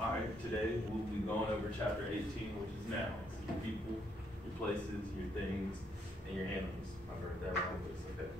All right, today we'll be going over chapter 18, which is nouns. Your people, your places, your things, and your animals. I heard that wrong, but it's okay.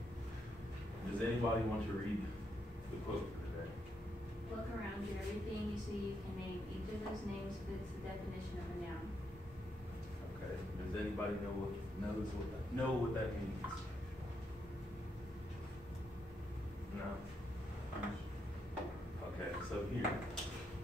Does anybody want to read the quote for today? Look around you, everything you see, you can name. Each of those names fits the definition of a noun. Okay. Does anybody know what knows what that know what that means? No. Okay, so here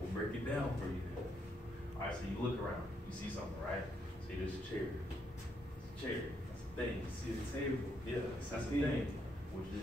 we'll break it down for you. All right, so you look around, you see something, right? See, there's a chair. It's a chair. That's a thing. You see the table. Yeah, that's a thing. Which is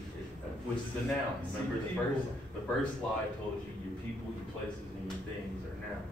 which is a noun. See Remember the people. first the first slide told you your people, your places, and your things are nouns.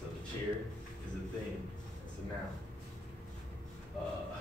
So the chair is a thing. It's a noun. Uh,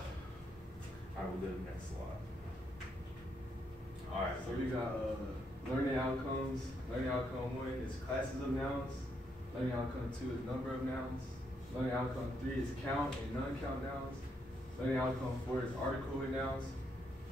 I will go to the next slide. All right, So we got uh, learning outcomes. Learning outcome one is classes of nouns. Learning outcome two is number of nouns. Learning outcome three is count and non-count nouns. Learning outcome four is article with nouns.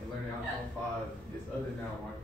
And learning outcome five is other noun markers.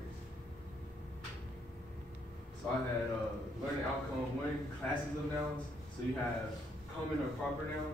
So I had uh, learning outcome one, classes of nouns. So you have common or proper noun.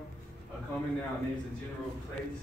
A common noun names a general place,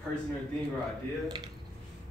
person or thing or idea,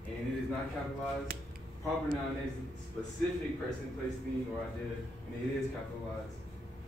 and it is not capitalized. Proper noun is a specific person, place, thing, or idea, and it is capitalized.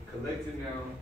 Collective noun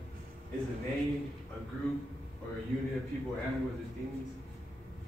is a name, a group, or a unit of people, animals, or things.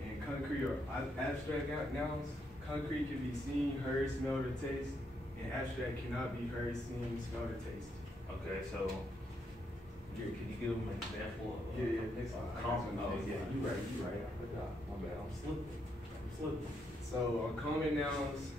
And concrete or abstract nouns, concrete can be seen, heard, smelled, or tasted, and abstract cannot be heard, seen, smelled, or tasted. Okay, so here, can you give them an example of? Yeah, yeah, next slide. Common-. Oh, yeah, you right, you right. I forgot. My bad. I'm slipping. I'm slipping. So uh, common nouns,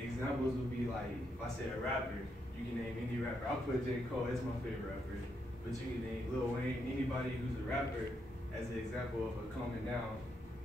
examples would be like if I say a rapper, you can name any rapper. I'll put J. Cole, that's my favorite rapper. But you can name Lil Wayne, anybody who's a rapper as an example of a common noun.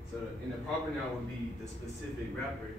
So in the proper noun would be the specific rapper.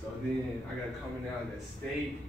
So then I got a common noun that's state,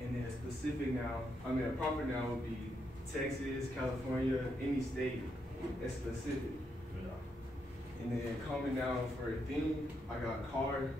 and then a specific noun, I mean a proper noun would be Texas, California, any state that's specific. And then common noun for a theme, I got car,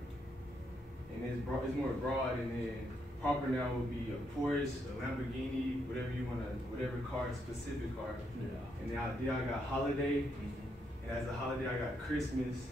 and it's broad, it's more broad. And then proper noun would be a Porsche, a Lamborghini, whatever you wanna, whatever car, specific car. Yeah. And the idea I got holiday, Mhm. and as a holiday I got Christmas.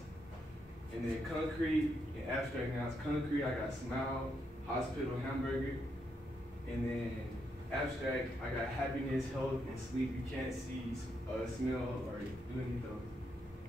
And then concrete and abstract nouns, concrete I got smile, hospital, hamburger. And then abstract I got happiness, health, and sleep. You can't see, uh, smell, or do any of those.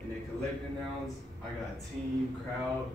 And then collective nouns, I got team, crowd,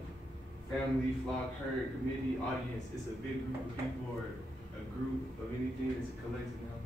family, flock, herd, committee, audience. It's a big group of people or a group of anything. It's a collective noun.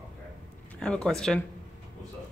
Okay. I have a question. What's up?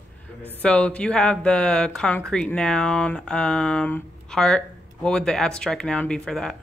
So if you have the concrete noun um, heart, what would the abstract noun be for that?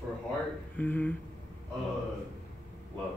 For heart, hmm uh, Love.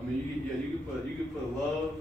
I mean, you could, yeah, you could put you could put love,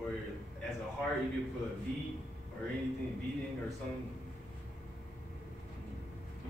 or as a heart, you could put a beat or anything beating or something.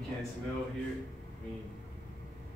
You can't smell here. I mean,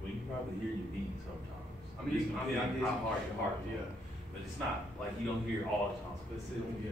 Well, you can probably hear your beat sometimes. I mean, you- I mean, I depends guess how hard your heart yeah. But it's not like you don't hear all the time. specific, yeah.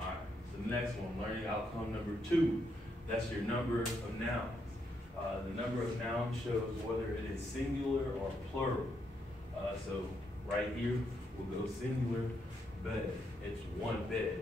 All right. So the next one, learning outcome number two. That's your number of nouns. Uh, the number of nouns shows whether it is singular or plural. Uh, so right here, we'll go singular bed. It's one bed.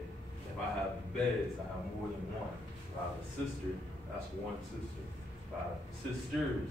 If I have beds, I have more than one. If I have a sister, that's one sister. Have sisters,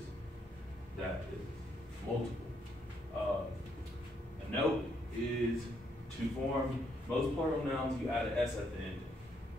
that is multiple. Uh, a note is to form most plural nouns, you add an S at the end,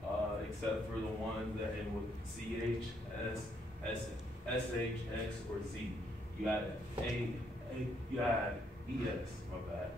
uh, except for the ones that end with CH, S, S, SH, X, or Z. You add A, A, you add ES, my bad.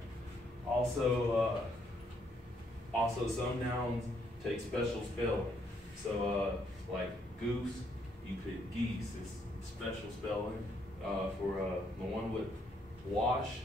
Also, uh, also some nouns take special spelling. So, uh, like goose, you could geese, it's special spelling. Uh, for, uh, the one with wash,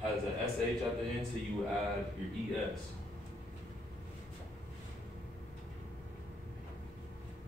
has a SH at the end, so you add your ES.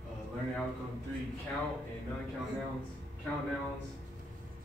Uh, learning outcome three, count and non-count nouns. Count nouns,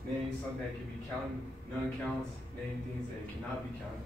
name something that can be counted. Non-counts, name things that cannot be counted.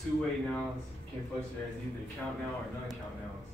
Two-way nouns can fluctuate as either count noun or non-count nouns.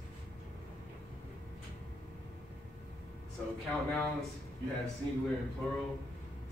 So count nouns, you have singular and plural.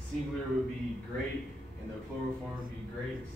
Singular would be great, and the plural form would be grapes,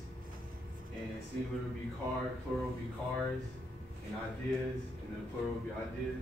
and singular would be car, plural would be cars, and ideas, and the plural would be ideas.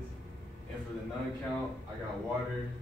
And for the non-count, I got water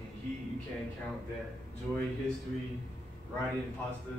and heat. You can't count that. Joy, history, writing, pasta.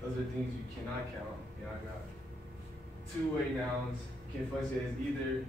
Those are things you cannot count. And I got two-way nouns can function as either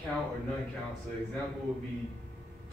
count or non-count. So example would be,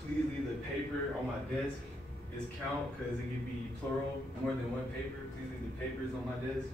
please leave the paper on my desk is count because it can be plural, more than one paper. Please leave the papers on my desk.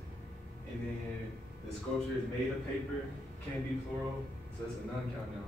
And then the sculpture is made of paper, can be plural, so it's a non-count noun.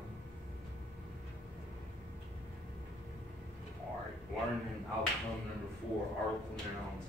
Learning outcome number four, article nouns.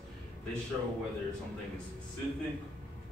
They show whether something is specific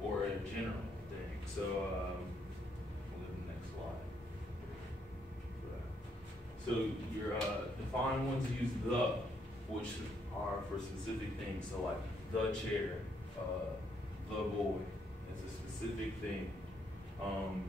or a general thing. So, um, we'll go to the next slide. So your, uh, defined ones use the, which are for specific things, so like the chair, uh, the boy, it's a specific thing. Um,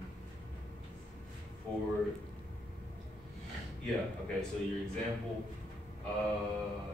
for yeah, okay, so your example, uh.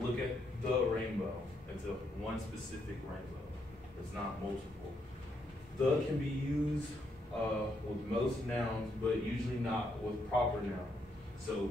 Look at the rainbow. It's a one specific rainbow. It's not multiple. The can be used, uh, with most nouns, but usually not with proper nouns. So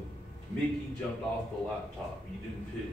Mickey jumped off the laptop. You didn't put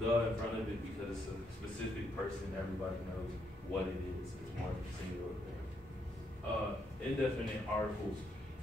the in front of it because it's a specific person. Everybody knows what it is. It's one singular thing. Uh, indefinite articles,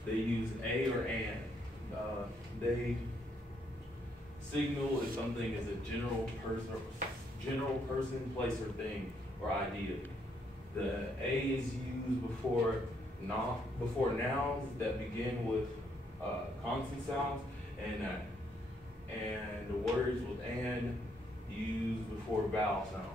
they use a or an. Uh, they signal if something is a general person, general person, place, or thing, or idea. The a is used before not before nouns that begin with uh, consonant sounds, and uh, and the words with and used before vowel sounds.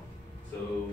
So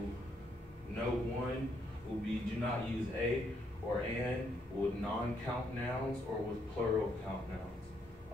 note one will be do not use a or an with non-count nouns or with plural count nouns.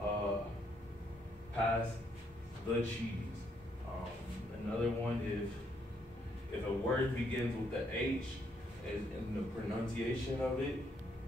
Uh, pass the cheese. Um, another one if if a word begins with the H in, in the pronunciation of it,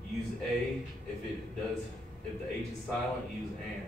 use a. If it does, if the H is silent, use an.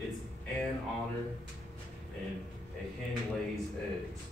It's an honor, and a hen lays eggs.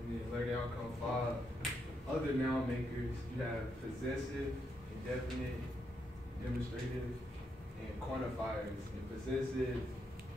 And then learning outcome five, other noun makers, you have possessive, indefinite, demonstrative, and quantifiers. And possessive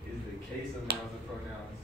is the case of nouns and pronouns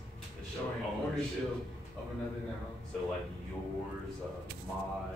showing ownership. Ownership of another noun. So like yours, uh, my,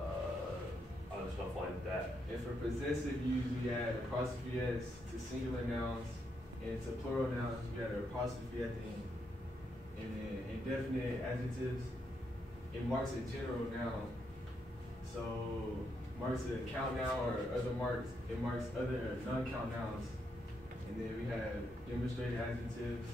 uh, other stuff like that. And for possessive, you usually add apostrophe s to singular nouns, and to plural nouns, you add an apostrophe at the end. And then indefinite adjectives, it marks a general noun. So marks a count noun or other marks, it marks other non-count nouns. And then we have demonstrated adjectives.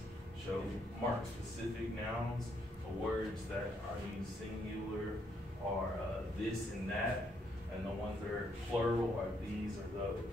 Show mark specific nouns for words that are used singular are uh, this and that, and the ones that are plural are these or those.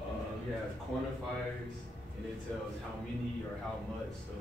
Uh, we have quantifiers, and it tells how many or how much, so,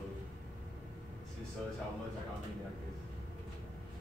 so it's how much or how many.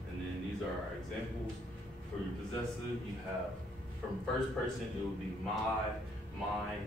And then these are our examples. For your possessive, you have from first person, it would be my, mine,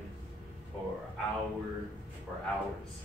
or our, or ours.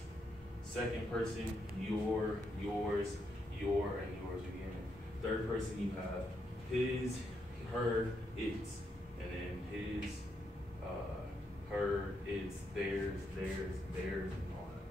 Second person, your, yours, your, and yours again. Third person, you have his, her, its, and then his, uh, her, its, theirs, theirs, theirs, and all that.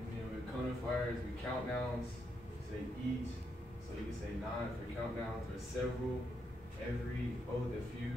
And then with quantifiers, we count nouns, say each, so you can say nine for count nouns, or several, every, both, a few.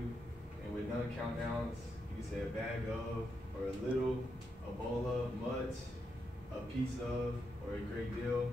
And with non-count nouns, you can say a bag of, or a little, a bowl of, much, a piece of, or a great deal.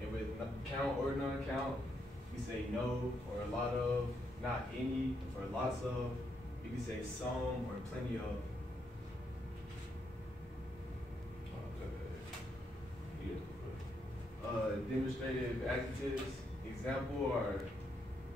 And with count or non-count, we say no, or a lot of, not any, or lots of. You can say some, or plenty of. Okay. Yeah. uh, demonstrative adjectives. Example are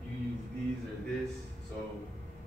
you use these or this. So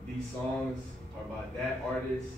these songs are by that artist,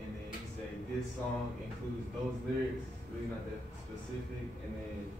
and then you say this song includes those lyrics. Really not that specific. And then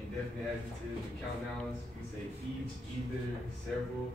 indefinite adjectives and count nouns. You say each, either, several,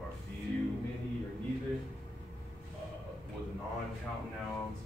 Or few, many, or neither. uh, with non-count nouns,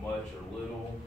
much or little,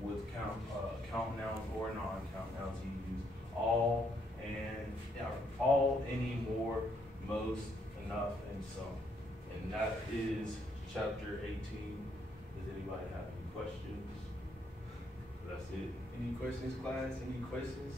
with count, uh, count nouns or non-count nouns, you use all and, all, any, more, most, enough, and some. And that is chapter eighteen. Does anybody have any questions? That's it. Any questions, class? Any questions?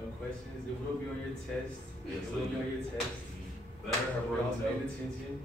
No questions? It will be on your test. Yes, It will be on your test. Mm-hmm. Better have Y'all paying attention.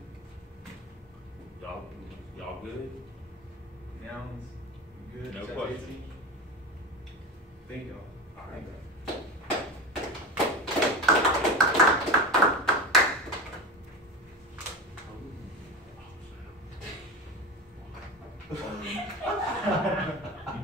Y'all, y'all good? Nouns, good? No. 18? Thank y'all. All right.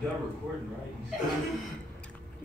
You done recording, right? You still-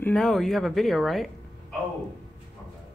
No, you have a video, right? Oh, my bad.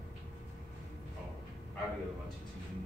Oh, I gotta go to my TTV.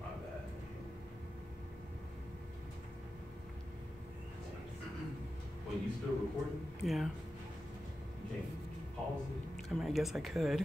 My bad. Wait, you still recording? Yeah. You can't pause it? I mean, I guess I could.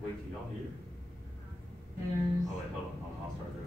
Wait, can y'all hear? There's, Oh, wait, hold on, I'll, I'll start over.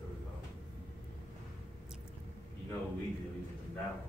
There we go. You know, we do the nouns.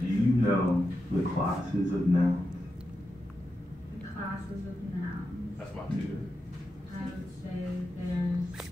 Do you know the classes of nouns? the classes of nouns. That's my tutor. I would say there's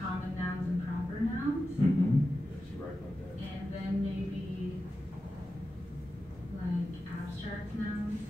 common nouns and proper nouns. Mm-hmm. Yeah, she right like that. And then maybe like abstract nouns,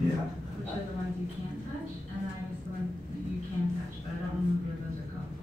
Yeah. which are the ones you can't touch, and I was the ones that you can touch, but I don't remember those are called.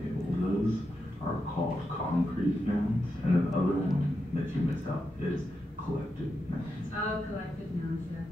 Okay, well, those are called concrete nouns, and then the other one that you missed out is collective nouns. Oh, collective nouns, yeah.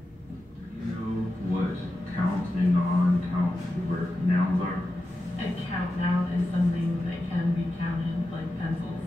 You know what count and non-count word nouns are? A count noun is something that can be counted, like pencils.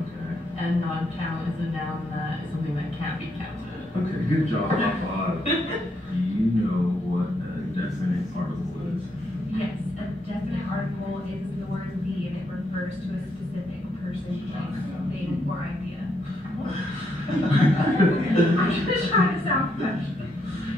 Okay. And non-count is a noun that is something that can't be counted. Okay, good job, high five. Do you know what a definite article is? Yes, a definite article is the word the and it refers to a specific person, place, thing, or idea. I'm just trying to sound professional.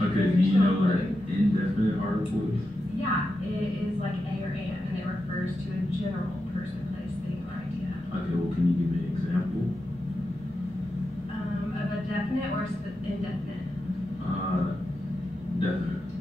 Okay, do you know what an indefinite article is? Yeah, it is like a or an, and it refers to a general person, place, thing, or idea. Okay, well, can you give me an example? Um, of a definite or spe- indefinite. Uh, definite.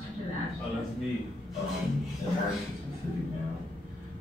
It's a you. demonstrative adjective. Oh, that's me. Um, it marks a specific noun.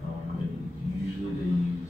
Um, usually they use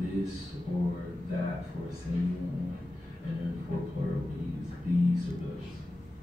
this or that for a singular one, and then for plural they use these or those.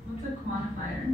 What's a quantifier?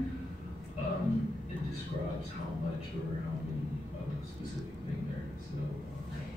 Um, it describes how much or how many of a specific thing there is. So, um,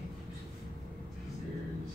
there's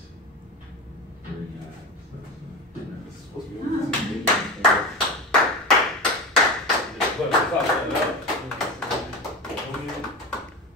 thirty items. That's, It's supposed to be on this video. But stop that up.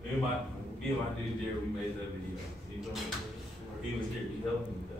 Me and my, me and my dude Jerry, we made that video. You know what I'm saying? He was here, he helped me with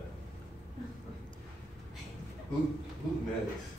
Who, who's next?